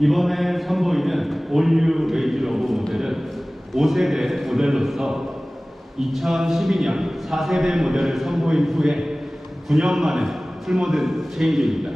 이번에 선보이는 올뉴 레이지 로브 모델은 5세대 모델로서 2012년 4세대 모델을 선보인 후에 9년 만에 풀모델 체인지입니다.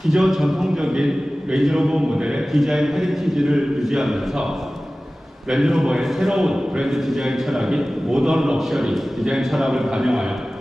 기존 전통적인 레인지로버 모델의 디자인 헤리티지를 유지하면서 랜드로버의 새로운 브랜드 디자인 철학이 모던 럭셔리 디자인 철학을 반영하여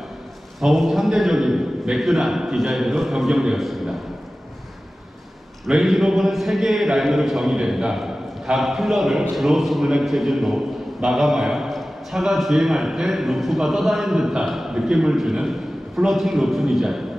더욱 현대적인 매끈한 디자인으로 변경되었습니다. 레인지로버는 세 개의 라인으로 정의된다. 각 필러를 그로스 블랙 재질로 마감하여 차가 주행할 때 루프가 떠다니는 듯한 느낌을 주는 플로팅 루프 디자인.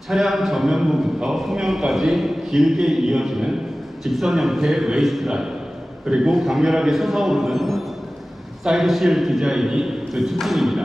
차량 전면부부터 후면까지 길게 이어지는 직선 형태의 웨이스트 라인. 그리고 강렬하게 솟아오르는 사이드 실 디자인이 그 특징입니다.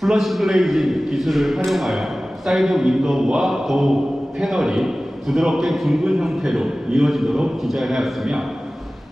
플러시 글레이징 기술을 활용하여 사이드 윈도우와 도우 패널이 부드럽게 둥근 형태로 이어지도록 디자인하였으며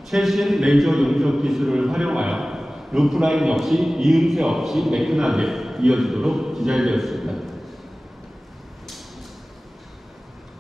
최신 레이저 용접 기술을 활용하여 루프라인 역시 이음새 없이 매끈하게 이어지도록 디자인되었습니다.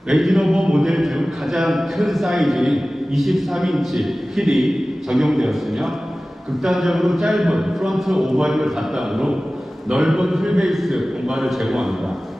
레이지로버 모델 중 가장 큰 사이즈인 23인치 휠이 적용되었으며 극단적으로 짧은 프론트 오버힐을 바탕으로 넓은 휠베이스 공간을 제공합니다.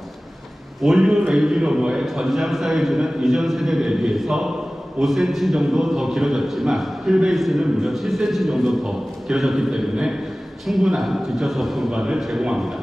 올류 레인지로버의 전장 사이즈는 이전 세대 대비해서 5cm 정도 더 길어졌지만 휠베이스는 무려 7cm 정도 더 길어졌기 때문에 충분한 뒷좌석 공간을 제공합니다.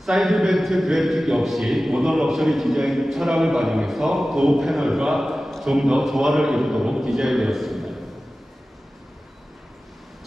사이드 벨트 그래픽 역시 모던 럭셔리 디자인 철학을 반영해서 도어 패널과 좀 더 조화를 이루도록 디자인되었습니다.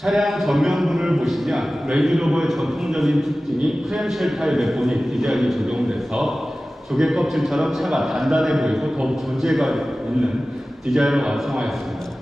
차량 전면부를 보시면 레인지로버의 전통적인 특징이 크램쉘 타입의 보닛 디자인이 적용돼서 조개 껍질처럼 차가 단단해 보이고 더욱 존재감 있는 디자인을 완성하였습니다.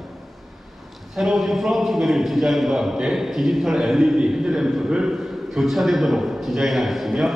새로운 프론트 그릴 디자인과 함께 디지털 LED 헤드램프를 교차되도록 디자인하였으며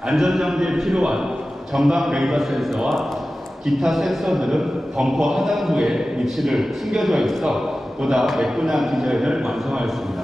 안전장비에 필요한 전방 레이더 센서와 기타 센서들은 벙커 하단부에 위치를 숨겨져 있어 보다 매끈한 디자인을 완성하였습니다.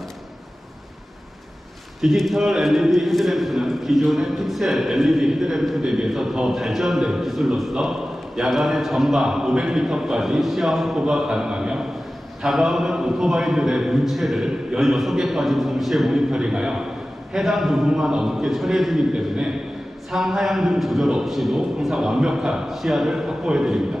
디지털 LED 헤드램프는 기존의 픽셀 LED 헤드램프 대비해서 더 발전된 기술로서 야간의 전방 500m까지 시야 확보가 가능하며 다가오는 오토바이들의 물체를 16개까지 동시에 모니터링하여 해당 부분만 어둡게 처리해주기 때문에 상하향등 조절 없이도 항상 완벽한 시야를 확보해드립니다.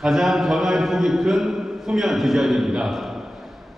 가장 변화의 폭이 큰 후면 디자인입니다.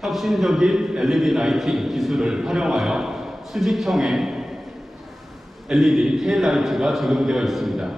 혁신적인 LED 라이팅 기술을 활용하여 수직형의 LED 테일라이트가 적용되어 있습니다.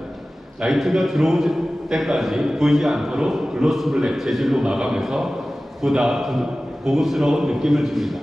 라이트가 들어올 때까지 보이지 않도록 글로스 블랙 재질로 마감해서 보다 고급스러운 느낌을 줍니다.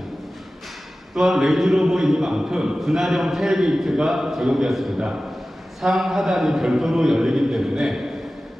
또한 레인지로버이니만큼 분할형 테일게이트가 적용되었습니다. 상 하단이 별도로 열리기 때문에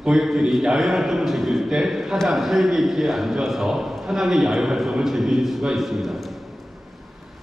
고객들이 야외 활동을 즐길 때 하단 테일게이트에 앉아서 편하게 야외 활동을 즐길 수가 있습니다.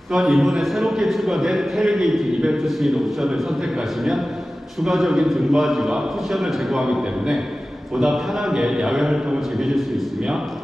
또한 이번에 새롭게 추가된 테일게이트 이벤트 스윗 옵션을 선택하시면 추가적인 등받이와 쿠션을 제공하기 때문에 보다 편하게 야외 활동을 즐기실 수 있으며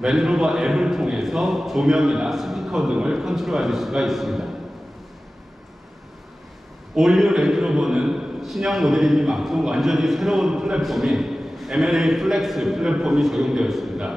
랜드로버 앱을 통해서 조명이나 스피커 등을 컨트롤하실 수가 있습니다. 올류 랜드로버는 신형 모델이니만큼 완전히 새로운 플랫폼인 M&A 플렉스 플랫폼이 적용되어 있습니다.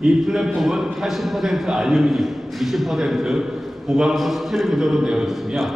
이 플랫폼은 80% 알루미늄, 20% 고강도 스틸 구조로 되어 있으며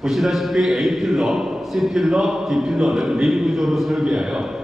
보시다시피 A필러, C필러, D필러를 링 구조로 설계하여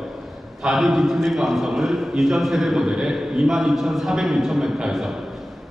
바디 디틀링 감성을 이전 세대 모델의 22,400Nm에서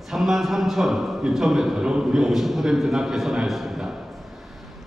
33,000Nm로 무려 50%나 개선하였습니다.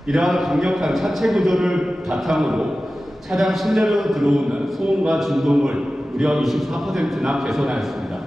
이러한 강력한 차체 구조를 바탕으로 차량 실내로 들어오는 소음과 진동을 무려 24%나 개선하였습니다.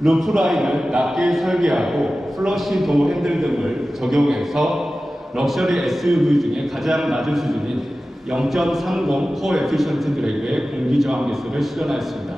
루프라인을 낮게 설계하고 플러시 도어 핸들 등을 적용해서 럭셔리 SUV 중에 가장 낮은 수준인 0.30 코어 에피션트 드래그의 공기 저항 기술을 실현하였습니다.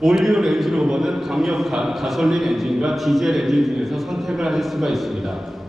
올류 렌즈로버는 강력한 가솔린 엔진과 디젤 엔진 중에서 선택을 하실 수가 있습니다.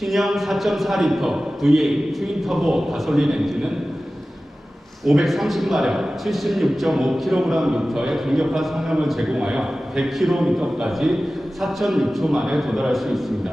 신형 4.4L V8 트윈 터보 가솔린 엔진은 530마력 76.5kgm의 강력한 성능을 제공하여 100km까지 4.6초 만에 도달할 수 있습니다.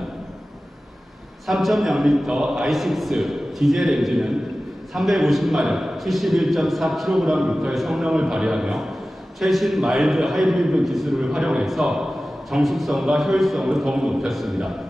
3.0L i6 디젤 엔진은 350마력 71.4kgm의 성능을 발휘하며 최신 마일드 하이브리드 기술을 활용해서 정숙성과 효율성을 더욱 높였습니다.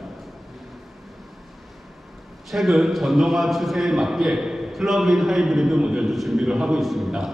최근 전동화 추세에 맞게 플러그인 하이브리드 모델도 준비를 하고 있습니다.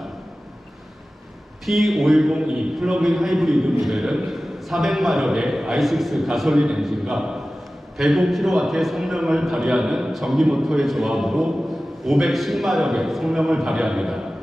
P5102 플러그인 하이브리드 모델은 400마력의 i6 가솔린 엔진과 105kW의 성능을 발휘하는 전기 모터의 조합으로 510마력의 성능을 발휘합니다.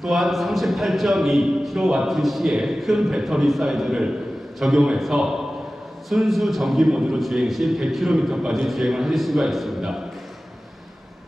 또한 38.2kWh의 큰 배터리 사이즈를 적용해서 순수 전기 모드로 주행 시 100km까지 주행을 하실 수가 있습니다.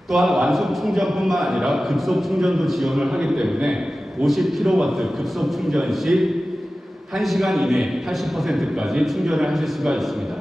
또한 완속 충전뿐만 아니라 급속 충전도 지원을 하기 때문에 50kW 급속 충전 시 1시간 이내 80%까지 충전을 하실 수가 있습니다.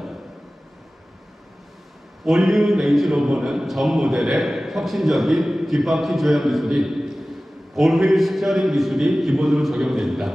올류 레인지 로버는 전 모델의 혁신적인 뒷바퀴 조향 기술인 올휠 스티어링 기술이 기본으로 적용됩니다.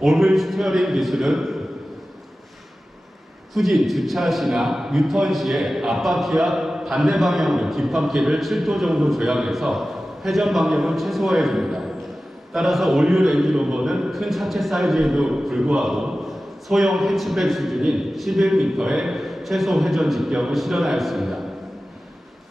올휠 스티어링 기술은 후진 주차 시나 유턴 시에 앞바퀴와 반대 방향으로 뒷바퀴를 7도 정도 조향해서 회전 방향을 최소화해 줍니다. 따라서 올류 레인지 로버는 큰 차체 사이즈에도 불구하고 소형 해치백 수준인 11m의 최소 회전 직경을 실현하였습니다.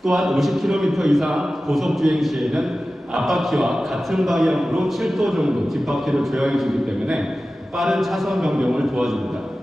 또한 50km 이상 고속 주행 시에는 앞바퀴와 같은 방향으로 7도 정도 뒷바퀴를 조향해 주기 때문에 빠른 차선 변경을 도와줍니다.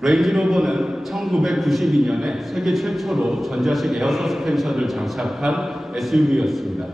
레인지로버는 1992년에 세계 최초로 전자식 에어 서스펜션을 장착한 SUV였습니다.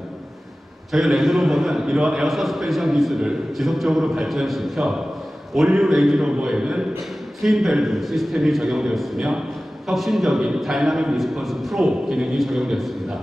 저희 랜드로버는 이러한 에어 서스펜션 기술을 지속적으로 발전시켜 올류 레인지로버에는 트윈 밸브 시스템이 적용되었으며 혁신적인 다이나믹 리스폰스 프로 기능이 적용되었습니다.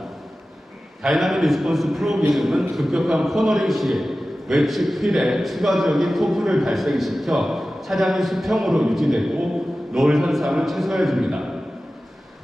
다이나믹 리스폰스 프로 기능은 급격한 코너링 시에 외측 휠에 추가적인 토크를 발생시켜 차량이 수평으로 유지되고 롤 현상을 최소화해 줍니다.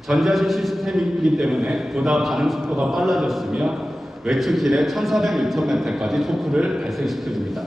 전자식 시스템이기 때문에 보다 반응 속도가 빨라졌으며 외측 휠에 1400Nm까지 토크를 발생시켜 줍니다.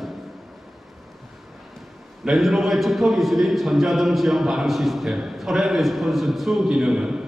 랜드로버의 특허 기술인 전자등 지형 반응 시스템 터렌 레스폰스 2 기능은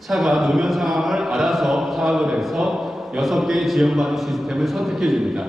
차가 노면 상황을 알아서 파악을 해서 6개의 지형 반응 시스템을 선택해 줍니다.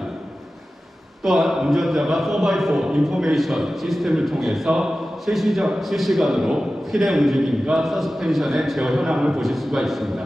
또한 운전자가 4x4 인포메이션 시스템을 통해서 실시적, 실시간으로 휠의 움직임과 서스펜션의 제어 현황을 보실 수가 있습니다.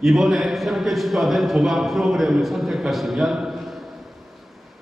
이번에 새롭게 추가된 도감 프로그램을 선택하시면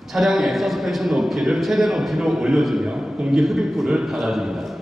차량의 서스펜션 높이를 최대 높이로 올려주며 공기 흡입구를 닫아줍니다.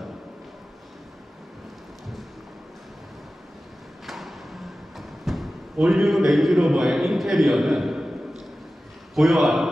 올류 레인지로버의 인테리어는 고요한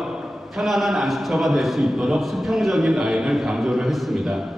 편안한 안식처가 될 수 있도록 수평적인 라인을 강조를 했습니다.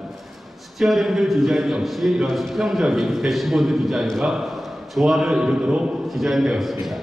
스티어링 휠 디자인 역시 이런 수평적인 대시보드 디자인과 조화를 이루도록 디자인되었습니다.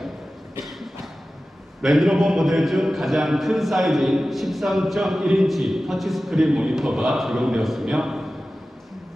랜드로버 모델 중 가장 큰 사이즈인 13.1인치 터치스크린 모니터가 적용되었으며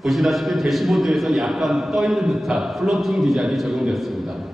보시다시피 대시보드에서 약간 떠있는 듯한 플로팅 디자인이 적용되었습니다.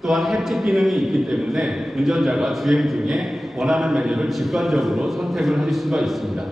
또한 햅틱 기능이 있기 때문에 운전자가 주행 중에 원하는 메뉴를 직관적으로 선택을 하실 수가 있습니다.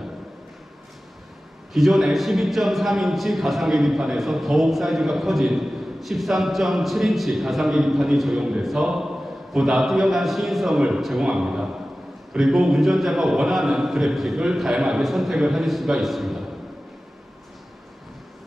기존의 12.3인치 가상 계기판에서 더욱 사이즈가 커진 13.7인치 가상 계기판이 적용돼서 보다 뛰어난 시인성을 제공합니다. 그리고 운전자가 원하는 그래픽을 다양하게 선택을 하실 수가 있습니다.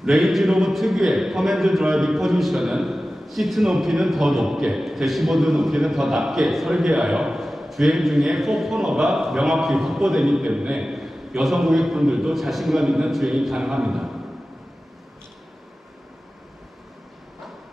레인지 로버 특유의 커맨드 드라이빙 포지션은 시트 높이는 더 높게, 대시보드 높이는 더 낮게 설계하여 주행 중에 포코너가 명확히 확보되기 때문에 여성 고객분들도 자신감 있는 주행이 가능합니다.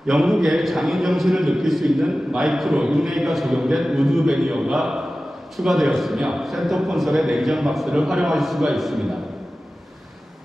영국의 장인 정신을 느낄 수 있는 마이크로 인레이가 적용된 우드 베리어가 추가되었으며 센터 콘솔의 냉장 박스를 활용할 수가 있습니다.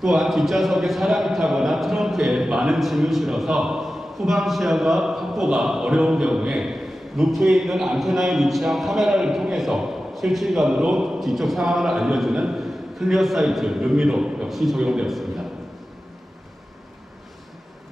또한 뒷좌석에 사람이 타거나 트렁크에 많은 짐을 실어서 후방 시야가 확보가 어려운 경우에 루프에 있는 안테나에 위치한 카메라를 통해서 실시간으로 뒤쪽 상황을 알려주는 클리어 사이트 룸미러 역시 적용되었습니다.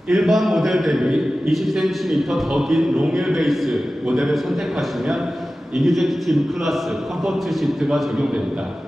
일반 모델 대비 20cm 더 긴 롱휠 베이스 모델을 선택하시면 이규제티브 클래스 컴포트 시트가 적용됩니다.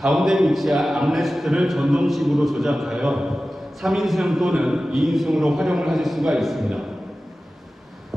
가운데 위치한 암레스트를 전동식으로 조작하여 3인승 또는 2인승으로 활용을 하실 수가 있습니다.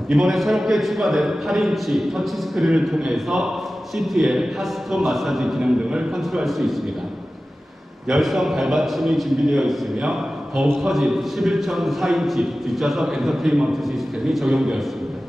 이번에 새롭게 추가된 8인치 터치스크린을 통해서 시트에 핫스톤 마사지 기능 등을 컨트롤할 수 있습니다. 열선 발받침이 준비되어 있으며 더욱 커진 11.4인치 뒷좌석 엔터테인먼트 시스템이 적용되었습니다.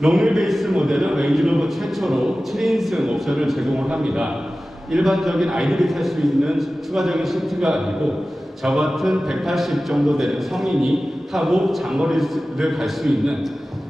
롱릴 베이스 모델은 레인지로버 최초로 7인승 옵션을 제공을 합니다. 일반적인 아이들이 탈 수 있는 추가적인 시트가 아니고 저 같은 180 정도 되는 성인이 타고 장거리를 갈 수 있는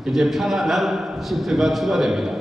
이제 편안한 시트가 추가됩니다.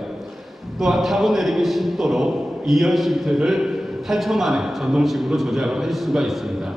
또한 타고 내리기 쉽도록 2열 시트를 8초 만에 전동식으로 조작을 하실 수가 있습니다.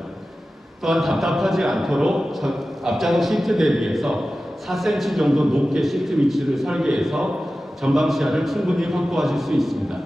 또한 답답하지 않도록 전- 앞좌석 시트 대비해서 4cm 정도 높게 시트 위치를 설계해서 전방 시야를 충분히 확보하실 수 있습니다.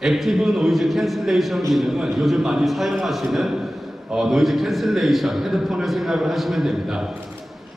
액티브 노이즈 캔슬레이션 기능은 요즘 많이 사용하시는 어, 노이즈 캔슬레이션 헤드폰을 생각을 하시면 됩니다.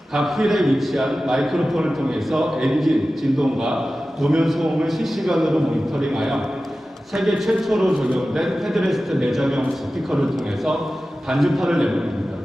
각 휠에 위치한 마이크로폰을 통해서 엔진 진동과 도면 소음을 실시간으로 모니터링하여 세계 최초로 적용된 헤드레스트 내장형 스피커를 통해서 반주파를 내보냅니다.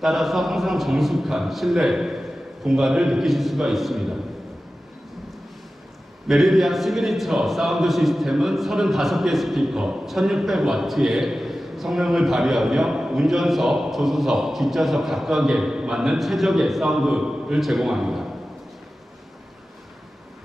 따라서 항상 정숙한 실내 공간을 느끼실 수가 있습니다. 메리디안 시그니처 사운드 시스템은 35개 스피커 1600와트의 성능을 발휘하며 운전석, 조수석, 뒷좌석 각각에 맞는 최적의 사운드를 제공합니다.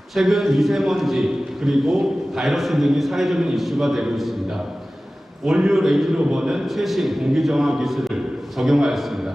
최근 미세먼지 그리고 바이러스 등이 사회적인 이슈가 되고 있습니다. 올류 레이지로버는 최신 공기정화 기술을 적용하였습니다.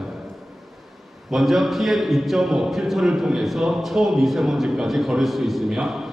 먼저 PM2.5 필터를 통해서 초미세먼지까지 걸을 수 있으며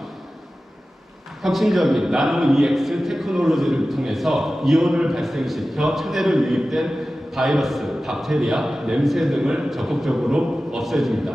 혁신적인 나노 EX 테크놀로지를 통해서 이온을 발생시켜 체내로 유입된 바이러스, 박테리아, 냄새 등을 적극적으로 없애줍니다.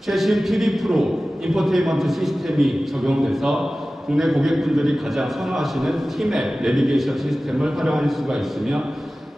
최신 PD 프로 인포테인먼트 시스템이 적용돼서 국내 고객분들이 가장 선호하시는 티맵 내비게이션 시스템을 활용할 수가 있으며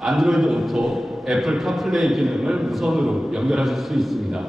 안드로이드 오토, 애플 카플레이 기능을 무선으로 연결하실 수 있습니다.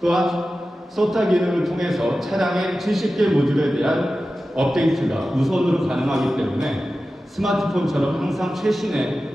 또한 소타 기능을 통해서 차량의 70개 모듈에 대한 업데이트가 무선으로 가능하기 때문에 스마트폰처럼 항상 최신의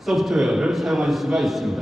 소프트웨어를 사용할 수가 있습니다.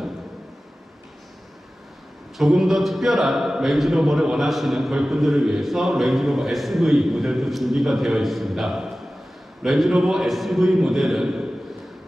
조금 더 특별한 렌즈로버를 원하시는 고객분들을 위해서 렌즈로버 SV 모델도 준비가 되어 있습니다. 렌즈로버 SV 모델은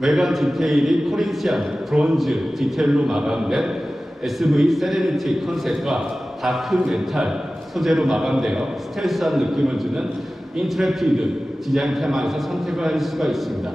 외관 디테일이 코린시안, 브론즈 디테일로 마감된 SV 세레니티 컨셉과 다크 메탈 소재로 마감되어 스텔스한 느낌을 주는 인트레피드 디자인 테마에서 선택을 할 수가 있습니다.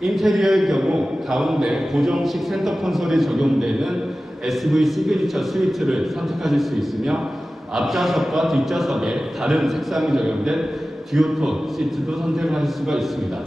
인테리어의 경우 가운데 고정식 센터 콘솔이 적용되는 SV 시그니처 스위트를 선택하실 수 있으며 앞좌석과 뒷좌석에 다른 색상이 적용된 듀오톤 시트도 선택을 하실 수가 있습니다.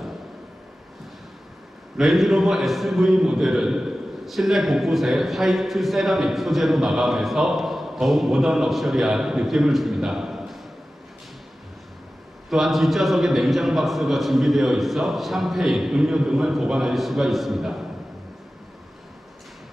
렌즈로버 SV 모델은 실내 곳곳에 화이트 세라믹 소재로 마감해서 더욱 모던 럭셔리한 느낌을 줍니다. 또한 뒷좌석에 냉장 박스가 준비되어 있어 샴페인, 음료 등을 보관할 수가 있습니다.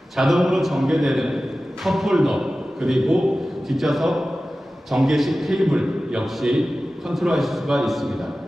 자동으로 전개되는 컵홀더 그리고 뒷좌석 전개식 테이블 역시 컨트롤하실 수가 있습니다.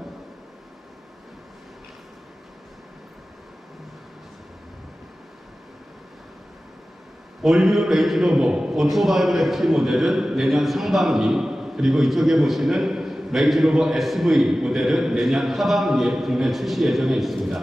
올류 레인지로버 오토바이오그래피 모델은 내년 상반기 그리고 이쪽에 보시는 레인지로버 SV 모델은 내년 하반기에 국내 출시 예정에 있습니다.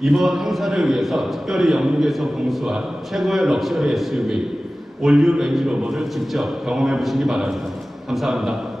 이번 행사를 위해서 특별히 영국에서 공수한 최고의 럭셔리 SUV 올류 레인지로버를 직접 경험해 보시기 바랍니다. 감사합니다.